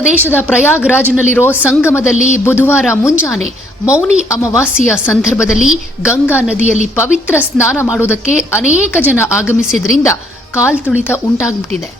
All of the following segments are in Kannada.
ಪ್ರದೇಶದ ಪ್ರಯಾಗ್ರಾಜ್ನಲ್ಲಿರೋ ಸಂಗಮದಲ್ಲಿ ಬುಧವಾರ ಮುಂಜಾನೆ ಮೌನಿ ಅಮಾವಾಸ್ಯೆಯ ಸಂದರ್ಭದಲ್ಲಿ ಗಂಗಾ ನದಿಯಲ್ಲಿ ಪವಿತ್ರ ಸ್ನಾನ ಮಾಡುವುದಕ್ಕೆ ಅನೇಕ ಜನ ಆಗಮಿಸಿದ್ರಿಂದ ಕಾಲ್ತುಳಿತ ಉಂಟಾಗ್ಬಿಟ್ಟಿದೆ.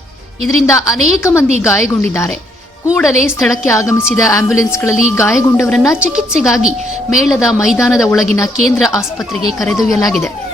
ಇದರಿಂದ ಅನೇಕ ಮಂದಿ ಗಾಯಗೊಂಡಿದ್ದಾರೆ. ಕೂಡಲೇ ಸ್ಥಳಕ್ಕೆ ಆಗಮಿಸಿದ ಆಂಬ್ಯುಲೆನ್ಸ್ಗಳಲ್ಲಿ ಗಾಯಗೊಂಡವರನ್ನ ಚಿಕಿತ್ಸೆಗಾಗಿ ಮೇಳದ ಮೈದಾನದ ಒಳಗಿನ ಕೇಂದ್ರ ಆಸ್ಪತ್ರೆಗೆ ಕರೆದೊಯ್ಯಲಾಗಿದೆ.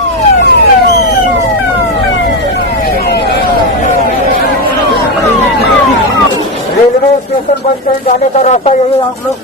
रेलवे स्टेशन बस स्टैंड जाने का रास्ता यही है, आप लोग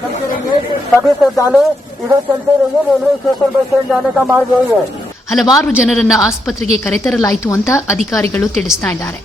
चलते रहिए सभी श्रद्धालु इधर चलते रहिए रेलवे स्टेशन बस स्टैंड जाने का मार्ग यही है ಹಲವಾರು ಜನರನ್ನ ಆಸ್ಪತ್ರೆಗೆ ಕರೆತರಲಾಯಿತು ಅಂತ ಅಧಿಕಾರಿಗಳು ತಿಳಿಸ್ತಾ ಇದ್ದಾರೆ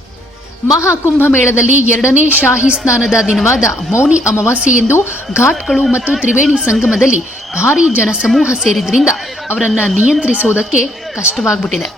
ಮಹಾಕುಂಭ ಮೇಳದಲ್ಲಿ ಎರಡನೇ ಶಾಹಿ ಸ್ನಾನದ ದಿನವಾದ ಮೌನಿ ಅಮಾವಾಸ್ಯೆಯೆಂದು ಘಾಟ್ಗಳು ಮತ್ತು ತ್ರಿವೇಣಿ ಸಂಗಮದಲ್ಲಿ ಭಾರೀ ಜನಸಮೂಹ ಸೇರಿದ್ರಿಂದ ಅವರನ್ನ ನಿಯಂತ್ರಿಸುವುದಕ್ಕೆ ಕಷ್ಟವಾಗ್ಬಿಟ್ಟಿದೆ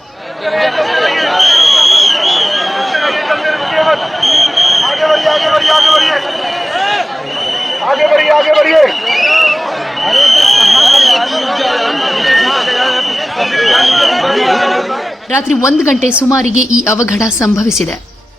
ರಾತ್ರಿ ಒಂದು ಗಂಟೆ ಸುಮಾರಿಗೆ ಈ ಅವಘಡ ಸಂಭವಿಸಿದೆ.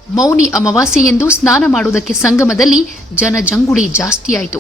ಮೌನಿ ಅಮಾವಾಸ್ಯೆಯೆಂದು ಸ್ನಾನ ಮಾಡುವುದಕ್ಕೆ ಸಂಗಮದಲ್ಲಿ ಜನಜಂಗುಳಿ ಜಾಸ್ತಿಯಾಯಿತು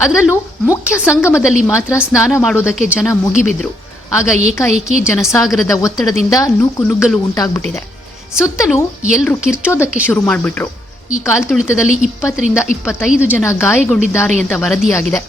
ಅದರಲ್ಲೂ ಮುಖ್ಯ ಸಂಗಮದಲ್ಲಿ ಮಾತ್ರ ಸ್ನಾನ ಮಾಡುವುದಕ್ಕೆ ಜನ ಮುಗಿಬಿದ್ರು. ಆಗ ಏಕಾಏಕಿ ಜನಸಾಗರದ ಒತ್ತಡದಿಂದ ನೂಕು ನುಗ್ಗಲು ಉಂಟಾಗ್ಬಿಟ್ಟಿದೆ. ಸುತ್ತಲೂ ಎಲ್ಲರೂ ಕಿರ್ಚೋದಕ್ಕೆ ಶುರು ಮಾಡಿಬಿಟ್ರು. ಈ ಕಾಲ್ತುಳಿತದಲ್ಲಿ ಇಪ್ಪತ್ತರಿಂದ ಇಪ್ಪತ್ತೈದು ಜನ ಗಾಯಗೊಂಡಿದ್ದಾರೆ ಅಂತ ವರದಿಯಾಗಿದೆ.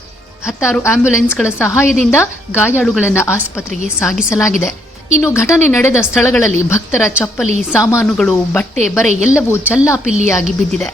ಹತ್ತಾರು ಆಂಬ್ಯುಲೆನ್ಸ್ಗಳ ಸಹಾಯದಿಂದ ಗಾಯಾಳುಗಳನ್ನು ಆಸ್ಪತ್ರೆಗೆ ಸಾಗಿಸಲಾಗಿದೆ. ಇನ್ನು ಘಟನೆ ನಡೆದ ಸ್ಥಳಗಳಲ್ಲಿ ಭಕ್ತರ ಚಪ್ಪಲಿ, ಸಾಮಾನುಗಳು, ಬಟ್ಟೆ, ಬರೆ ಎಲ್ಲವೂ ಚಲ್ಲಾಪಿಲ್ಲಿಯಾಗಿ ಬಿದ್ದಿದೆ.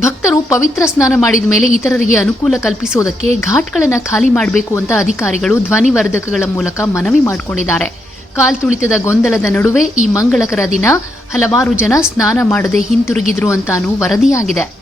ಭಕ್ತರು ಪವಿತ್ರ ಸ್ನಾನ ಮಾಡಿದ ಮೇಲೆ ಇತರರಿಗೆ ಅನುಕೂಲ ಕಲ್ಪಿಸುವುದಕ್ಕೆ ಘಾಟ್ಗಳನ್ನು ಖಾಲಿ ಮಾಡಬೇಕು ಅಂತ ಅಧಿಕಾರಿಗಳು ಧ್ವನಿವರ್ಧಕಗಳ ಮೂಲಕ ಮನವಿ ಮಾಡಿಕೊಂಡಿದ್ದಾರೆ. ಕಾಲ್ತುಳಿತದ ಗೊಂದಲದ ನಡುವೆ ಈ ಮಂಗಳಕರ ದಿನ ಹಲವಾರು ಜನ ಸ್ನಾನ ಮಾಡದೆ ಹಿಂತಿರುಗಿದ್ರು ಅಂತಾನೂ ವರದಿಯಾಗಿದೆ.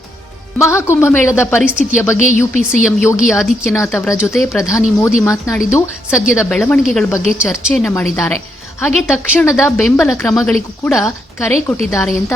ಮಹಾಕುಂಭ ಮೇಳದ ಪರಿಸ್ಥಿತಿಯ ಬಗ್ಗೆ ಯುಪಿ ಸಿಎಂ ಯೋಗಿ ಆದಿತ್ಯನಾಥ್ ಅವರ ಜೊತೆ ಪ್ರಧಾನಿ ಮೋದಿ ಮಾತನಾಡಿದ್ದು, ಸದ್ಯದ ಬೆಳವಣಿಗೆಗಳ ಬಗ್ಗೆ ಚರ್ಚೆಯನ್ನು ಮಾಡಿದ್ದಾರೆ. ಹಾಗೆ ತಕ್ಷಣದ ಬೆಂಬಲ ಕ್ರಮಗಳಿಗೂ ಕೂಡ ಕರೆ ಕೊಟ್ಟಿದ್ದಾರೆ ಅಂತ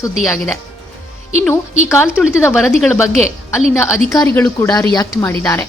ಸುದ್ದಿಯಾಗಿದೆ. ಇನ್ನು ಈ ಕಾಲ್ತುಳಿತದ ವರದಿಗಳ ಬಗ್ಗೆ ಅಲ್ಲಿನ ಅಧಿಕಾರಿಗಳು ಕೂಡ ರಿಯಾಕ್ಟ್ ಮಾಡಿದ್ದಾರೆ.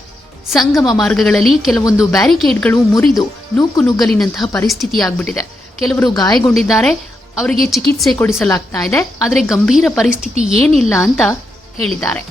ಸಂಗಮ ಮಾರ್ಗಗಳಲ್ಲಿ ಕೆಲವೊಂದು ಬ್ಯಾರಿಕೇಡ್ಗಳು ಮುರಿದು ನೂಕು ನುಗ್ಗಲಿನಂತಹ ಪರಿಸ್ಥಿತಿಯಾಗ್ಬಿಟ್ಟಿದೆ. ಕೆಲವರು ಗಾಯಗೊಂಡಿದ್ದಾರೆ, ಅವರಿಗೆ ಚಿಕಿತ್ಸೆ ಕೊಡಿಸಲಾಗ್ತಾ ಇದೆ, ಆದರೆ ಗಂಭೀರ ಪರಿಸ್ಥಿತಿ ಏನಿಲ್ಲ ಅಂತ ಹೇಳಿದ್ದಾರೆ.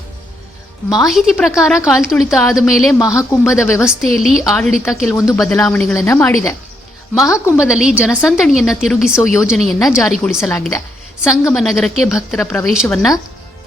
ಮಾಹಿತಿ ಪ್ರಕಾರ ಕಾಲ್ತುಳಿತ ಆದ ಮೇಲೆ ಮಹಾಕುಂಭದ ವ್ಯವಸ್ಥೆಯಲ್ಲಿ ಆಡಳಿತ ಕೆಲವೊಂದು ಬದಲಾವಣೆಗಳನ್ನು ಮಾಡಿದೆ. ಮಹಾಕುಂಭದಲ್ಲಿ ಜನಸಂದಣಿಯನ್ನ ತಿರುಗಿಸೋ ಯೋಜನೆಯನ್ನ ಜಾರಿಗೊಳಿಸಲಾಗಿದೆ. ಸಂಗಮ ನಗರಕ್ಕೆ ಭಕ್ತರ ಪ್ರವೇಶವನ್ನ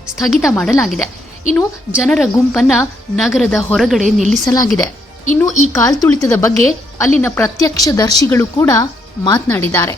ಸ್ಥಗಿತ ಮಾಡಲಾಗಿದೆ. ಇನ್ನು ಜನರ ಗುಂಪನ್ನ ನಗರದ ಹೊರಗಡೆ ನಿಲ್ಲಿಸಲಾಗಿದೆ. ಇನ್ನು ಈ ಕಾಲ್ತುಳಿತದ ಬಗ್ಗೆ ಅಲ್ಲಿನ ಪ್ರತ್ಯಕ್ಷದರ್ಶಿಗಳು ಕೂಡ ಮಾತನಾಡಿದ್ದಾರೆ.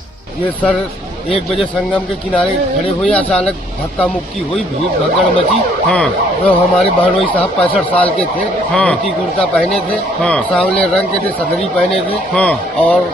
एक बजे संगम के किनारे खड़े हुए अचानक धक्का मुक्की हुई भीड़ भगड़ मची। हाँ। तो हमारे बहनोई साहब पैंसठ साल के थे हाँ। कुर्ता पहने थे हाँ। सांवले रंग के थे सदरी पहने थे। हाँ। और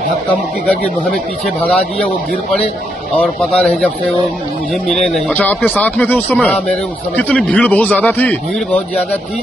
धक्का मुक्की करके हमें पीछे भगा दिया वो गिर पड़े। और पता नहीं जब से वो मुझे मिले नहीं। अच्छा आपके साथ में थे उस समय? हाँ मेरे उस समय कितनी भीड़ बहुत ज़्यादा थी? भीड़ बहुत ज़्यादा थी।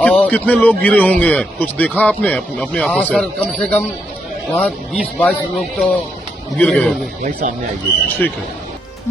और कितने लोग गिरे होंगे? कुछ देखा आपने अपने आँखों हाँ से? सर कम से कम वहाँ बीस बाईस लोग तो गिर गए। होंगे वही सामने आइए ठीक है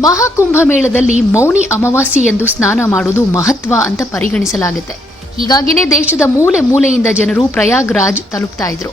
ಮಹಾಕುಂಭ ಮೇಳದಲ್ಲಿ ಮೌನಿ ಅಮಾವಾಸ್ಯೆಯೆಂದು ಸ್ನಾನ ಮಾಡುವುದು ಮಹತ್ವ ಅಂತ ಪರಿಗಣಿಸಲಾಗುತ್ತೆ ಹೀಗಾಗಿನೇ ದೇಶದ ಮೂಲೆ ಮೂಲೆಯಿಂದ ಜನರು ಪ್ರಯಾಗ್ರಾಜ್ ತಲುಪ್ತಾ ಇದ್ರು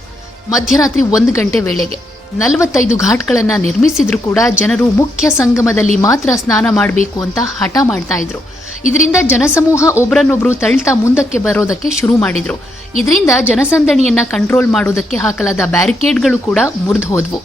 ಮಧ್ಯರಾತ್ರಿ ಒಂದು ಗಂಟೆ ವೇಳೆಗೆ ನಲವತ್ತೈದು ಘಾಟ್ಗಳನ್ನ ನಿರ್ಮಿಸಿದ್ರು ಕೂಡ ಜನರು ಮುಖ್ಯ ಸಂಗಮದಲ್ಲಿ ಮಾತ್ರ ಸ್ನಾನ ಮಾಡಬೇಕು ಅಂತ ಹಠ ಮಾಡ್ತಾ ಇದ್ರು ಇದರಿಂದ ಜನಸಮೂಹ ಒಬ್ರನ್ನೊಬ್ರು ತಳ್ತಾ ಮುಂದಕ್ಕೆ ಬರೋದಕ್ಕೆ ಶುರು ಮಾಡಿದ್ರು ಇದರಿಂದ ಜನಸಂದಣಿಯನ್ನ ಕಂಟ್ರೋಲ್ ಮಾಡೋದಕ್ಕೆ ಹಾಕಲಾದ ಬ್ಯಾರಿಕೇಡ್ಗಳು ಕೂಡ ಮುರಿದು ಹೋದ್ವು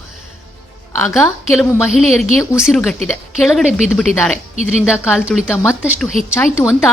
ಆಗ ಕೆಲವು ಮಹಿಳೆಯರಿಗೆ ಉಸಿರುಗಟ್ಟಿದೆ. ಕೆಳಗಡೆ ಬಿದ್ದುಬಿಟ್ಟಿದ್ದಾರೆ. ಇದರಿಂದ ಕಾಲ್ತುಳಿತ ಮತ್ತಷ್ಟು ಹೆಚ್ಚಾಯಿತು ಅಂತ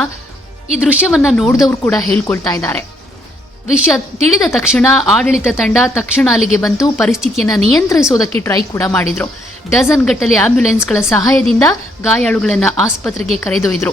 ಈ ದೃಶ್ಯವನ್ನ ನೋಡಿದವರು ಕೂಡ ಹೇಳ್ಕೊಳ್ತಾ ಇದ್ದಾರೆ. ವಿಷಯ ತಿಳಿದ ತಕ್ಷಣ ಆಡಳಿತ ತಂಡ ತಕ್ಷಣ ಅಲ್ಲಿಗೆ ಬಂತು ಪರಿಸ್ಥಿತಿಯನ್ನು ನಿಯಂತ್ರಿಸೋದಕ್ಕೆ ಟ್ರೈ ಕೂಡ ಮಾಡಿದ್ರು. ಡಜನ್ ಗಟ್ಟಲೆ ಆಂಬ್ಯುಲೆನ್ಸ್ಗಳ ಸಹಾಯದಿಂದ ಗಾಯಾಳುಗಳನ್ನು ಆಸ್ಪತ್ರೆಗೆ ಕರೆದೊಯ್ದರು.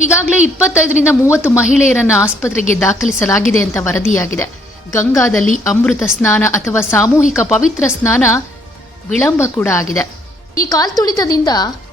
ಈಗಾಗಲೇ ಇಪ್ಪತ್ತೈದರಿಂದ ಮೂವತ್ತು ಮಹಿಳೆಯರನ್ನು ಆಸ್ಪತ್ರೆಗೆ ದಾಖಲಿಸಲಾಗಿದೆ ಅಂತ ವರದಿಯಾಗಿದೆ. ಗಂಗಾದಲ್ಲಿ ಅಮೃತ ಸ್ನಾನ ಅಥವಾ ಸಾಮೂಹಿಕ ಪವಿತ್ರ ಸ್ನಾನ ವಿಳಂಬ ಕೂಡ ಆಗಿದೆ. ಈ ಕಾಲ್ತುಳಿತದಿಂದ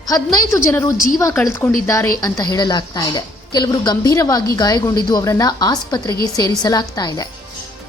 ಹದಿನೈದು ಜನರು ಜೀವ ಕಳೆದುಕೊಂಡಿದ್ದಾರೆ ಅಂತ ಹೇಳಲಾಗ್ತಾ ಇದೆ. ಕೆಲವರು ಗಂಭೀರವಾಗಿ ಗಾಯಗೊಂಡಿದ್ದು ಅವರನ್ನ ಆಸ್ಪತ್ರೆಗೆ ಸೇರಿಸಲಾಗ್ತಾ ಇದೆ.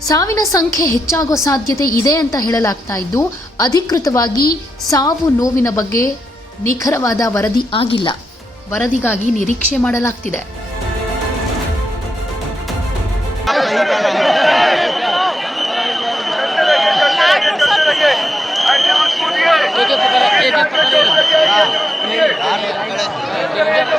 ಸಾವಿನ ಸಂಖ್ಯೆ ಹೆಚ್ಚಾಗೋ ಸಾಧ್ಯತೆ ಇದೆ ಅಂತ ಹೇಳಲಾಗ್ತಾ ಇದ್ದು, ಅಧಿಕೃತವಾಗಿ ಸಾವು ನೋವಿನ ಬಗ್ಗೆ ನಿಖರವಾದ ವರದಿ ಆಗಿಲ್ಲ. ವರದಿಗಾಗಿ ನಿರೀಕ್ಷೆ ಮಾಡಲಾಗ್ತಿದೆ.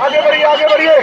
आगे बढ़िए आगे बढ़िए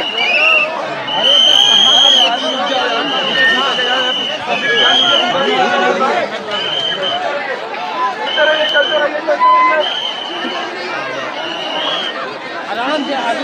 आराम से आगे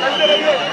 चलते रहिए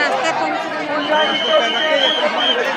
রাস্তা